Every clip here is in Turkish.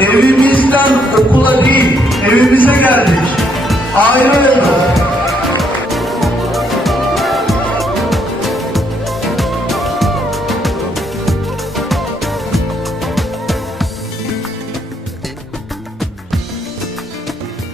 Evimizden okula değil, evimize geldik. Ayrılın.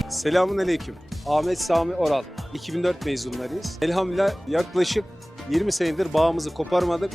Selamun Aleyküm. Ahmet Sami Oral. 2004 mezunlarıyız. Elhamdülillah yaklaşık 20 senedir bağımızı koparmadık.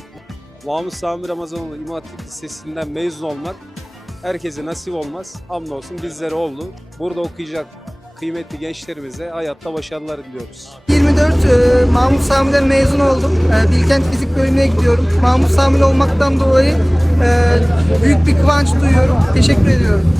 Mahmut Sami Ramazanoğlu İmam Hatip Lisesi'nden mezun olmak herkese nasip olmaz. Hamdolsun bizlere oldu. Burada okuyacak kıymetli gençlerimize hayatta başarılar diliyoruz. 24 e, Mahmut Sami'den mezun oldum. E, Bilkent Fizik bölümüne gidiyorum. Mahmut Sami'li olmaktan dolayı e, büyük bir kıvanç duyuyorum. Teşekkür ediyorum.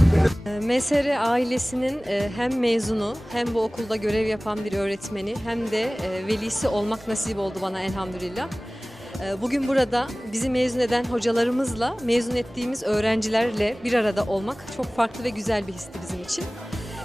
Mesere ailesinin e, hem mezunu hem bu okulda görev yapan bir öğretmeni hem de e, velisi olmak nasip oldu bana elhamdülillah. E, Bugün burada bizi mezun eden hocalarımızla mezun ettiğimiz öğrencilerle bir arada olmak çok farklı ve güzel bir histi bizim için.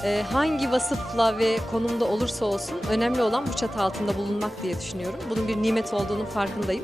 E, Hangi vasıfla ve konumda olursa olsun önemli olan bu çatı altında bulunmak diye düşünüyorum. Bunun bir nimet olduğunun farkındayım.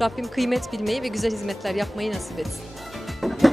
Rabbim kıymet bilmeyi ve güzel hizmetler yapmayı nasip etsin.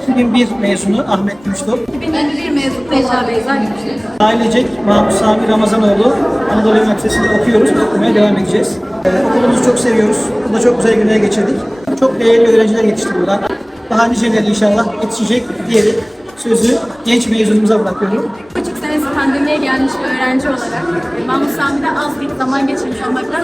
2001 mezunu Ahmet Gümüştop. 2051 mezun Beyza Beyza Gümüşler. Ailecek Mahmut Sami Ramazanoğlu Anadolu Üniversitesi'nde okuyoruz. Okumaya devam edeceğiz. Ee, okulumuzu çok seviyoruz. Burada çok güzel günler geçirdik. Çok değerli öğrenciler yetişti burada. Daha niceleri inşallah yetişecek diyerek sözü genç mezunumuza bırakıyorum. Küçük senesi pandemiye gelmiş bir öğrenci olarak Mahmut Sami'de az bir zaman geçirmiş olmaktan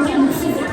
mutsuzum.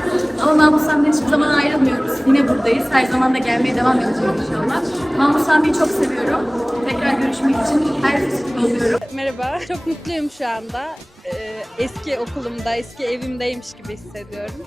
Ama Mahmut Sami'den hiçbir zaman ayrılmıyoruz. Yine buradayız. Her zaman da gelmeye devam edeceğiz inşallah. Mahmut Sami'yi çok seviyorum. Tekrar görüşmek için her fırsatı oluyorum. Merhaba, çok mutluyum şu anda. Ee, eski okulumda, eski evimdeymiş gibi hissediyorum.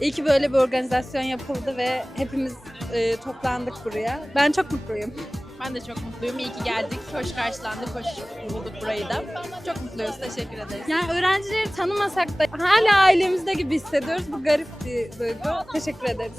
İyi ki böyle bir organizasyon yapıldı ve hepimiz e, toplandık buraya. Ben çok mutluyum. Ben de çok mutluyum. İyi ki geldik. Hoş karşılandık. Hoş bulduk burayı da. Çok mutluyuz. Teşekkür ederiz. Yani öğrencileri tanımasak da hala ailemizde gibi hissediyoruz. Bu garip bir duygu. Teşekkür ederiz.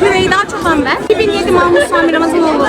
Hüreyda Çoban ben. 2007 Mahmut Sami Ramazanoğlu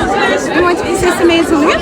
Hatip Lisesi mezunuyum.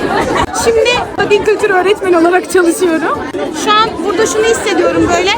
Şimdi din kültür öğretmeni olarak çalışıyorum. Şu an burada şunu hissediyorum böyle.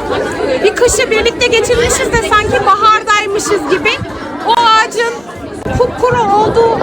Bir kışı birlikte geçirmişiz de sanki bahardaymışız gibi. O ağacın kupkuru olduğu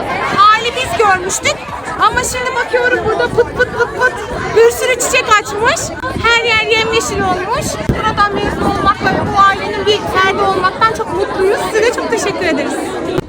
görmüştük. Ama şimdi bakıyorum burada pıt pıt pıt pıt bir sürü çiçek açmış. Her yer yemyeşil olmuş. Buradan mezun olmakla ve bu ailenin bir ferdi olmaktan çok mutluyuz. Size çok teşekkür ederiz.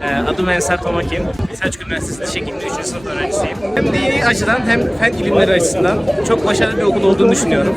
Ee, Adım Ensar Tomakin. Selçuk Üniversitesi Diş Hekimliği 3. sınıf öğrencisiyim. Hem dini açıdan hem fen ilimleri açısından çok başarılı bir okul olduğunu düşünüyorum.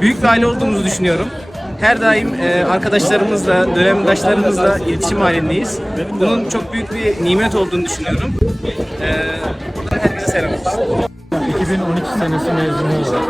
Büyük bir aile olduğumuzu düşünüyorum. Her daim e, arkadaşlarımızla, dönemdaşlarımızla iletişim halindeyiz. Bunun çok büyük bir nimet olduğunu düşünüyorum. Ee, buradan herkese selam olsun. 2012 senesi mezunu olarak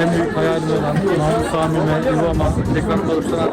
en büyük hayalim olan Mahmut Sami'me, yuvama tekrar sana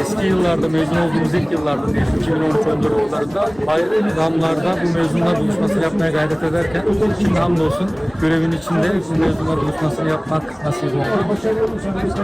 Eski yıllarda mezun olduğumuz ilk yıllarda 2013-14 yıllarında bayramlarda bu mezunlar buluşmasını yapmaya gayret ederken şimdi hamdolsun görevin içinde bu mezunlar buluşmasını yapmak nasip oldu.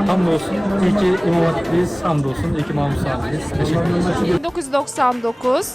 Hamdolsun. İyi ki İmam Hatip'liyiz. Hamdolsun. İyi ki Mahmut Sami'liyiz. Teşekkür ederim. 1999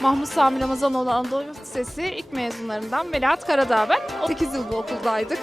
Mahmut Sami Ramazanoğlu Anadolu Lisesi ilk mezunlarından Melahat Karadağ ben. 8 yıl bu okuldaydık.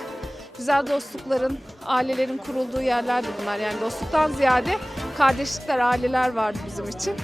Güzel dostlukların, ailelerin kurulduğu yerlerdi bunlar. Yani dostluktan ziyade kardeşlikler, aileler vardı bizim için.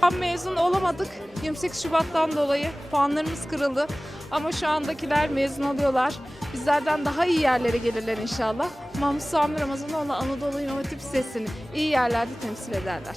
Tam mezun olamadık. 28 Şubat'tan dolayı puanlarımız kırıldı. Ama şu andakiler mezun oluyorlar. Bizlerden daha iyi yerlere gelirler inşallah. Mahmut Sami Ramazanoğlu Anadolu Hatip Lisesi'ni iyi yerlerde temsil ederler.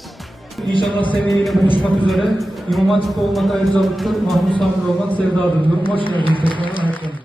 İnşallah seneye yine buluşmak üzere. İmam Hatip olmak ayrıcalıktır. Mahmut Sami olmak sevdadır diyorum. Hoş geldiniz tekrar.